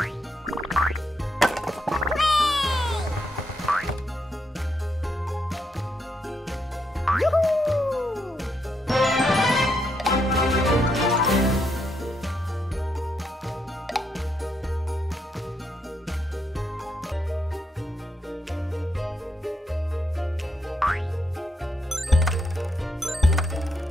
Bye.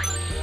Bye.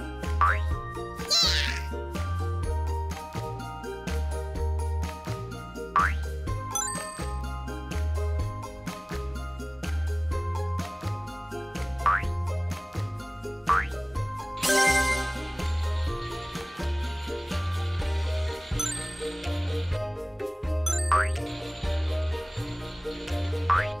Bye.